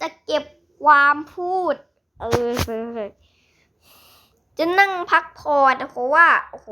จะเก็บความพูด เออ จะนั่งพักผ่อนเพราะว่า โอ้โห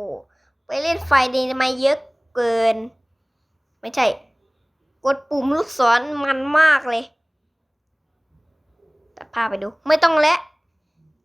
ไปเล่นไฟดนมาเยอะเกิน ไม่ใช่ กดปุ่มลูกศรมันมากเลยตัดภาพไปดู ไม่ต้องแล้ว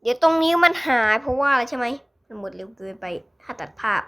เดี๋ยวตรงนี้มันหายเพราะว่าอะไรใช่ไหม มันหมดเร็วเกินไป ถ้าตัดภาพ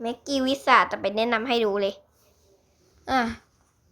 แม็กกี้วิสาจะไปแนะนำให้ดูเลย อะ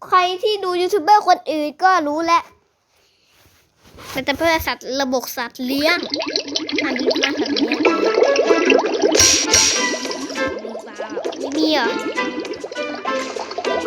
ใครที่ดูยูทูบเบอร์คนอื่นก็รู้แล้วมันจะเพื่อสัตว์ระบบสัตว์เลี้ยงทำดีมากสัตว์เลี้ยงมีเปล่าไม่มีเหรอ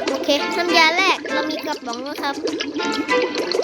โอเคน้ำยาแรกเรามีกระป๋องแล้วครับ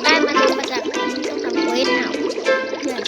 ได้มันมาจากต้องทำเควสเอาเพื่อน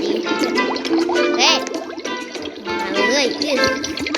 ดีเพื่อนเฮ้ยมาเลยยืด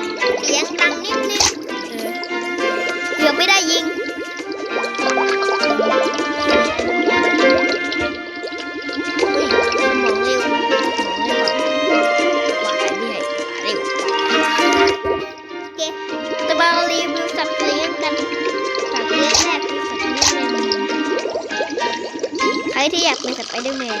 ที่อยากเป็นสไปเดอร์แมน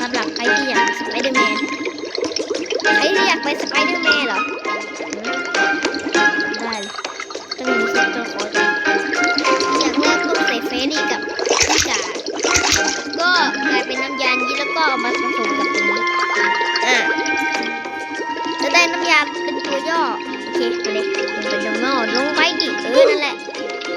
สำหรับใครที่อยากเป็นสไปเดอร์แมนใครที่อยากเป็นสไปเดอร์แมนเหรอ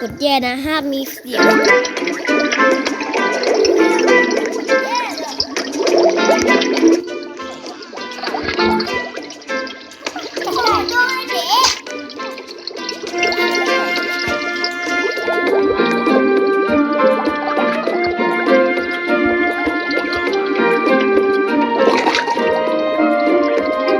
กายก็กดแย่นะห้ามมีเสียง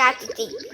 大弟弟。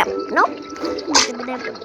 แบบนกจะไม่ได้ผล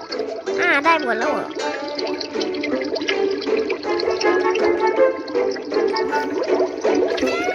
อ่าได้ผลแล้วเหรอ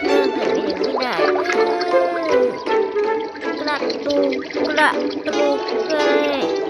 เรื่อแต่ยังไม่ได้กระตูกระตูเลย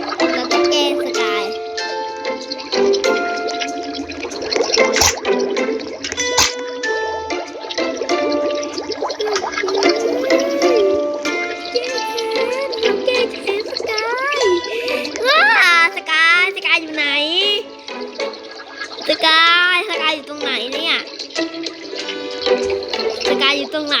ตรงไหน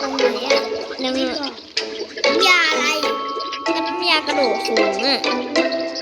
ตรงไหนอะน้ำยาอะไร น้ำยากระโดดสูงอะ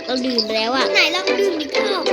เราดื่มไปแล้วอะไหนเราดื่มอีกรอบ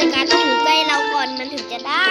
สกายต้องอยู่ใกล้เราก่อนมันถึงจะได้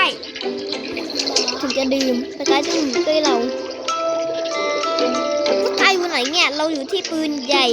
ถึงจะดื่มสกายต้องอยู่ใกล้เราสกายอยู่ไหนเนี่ย เราอยู่ที่ปืนใหญ่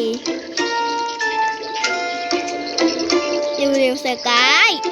เร็วๆสกายจุด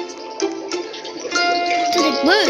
บึ้ง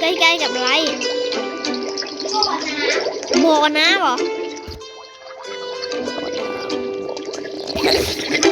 ใกล้ๆกับอะไรบ่อน้ำบ่อน้ำยาสกายอ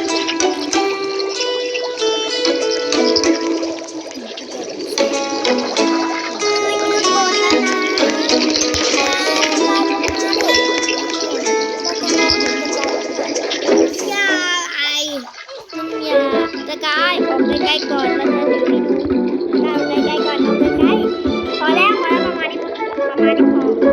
ready for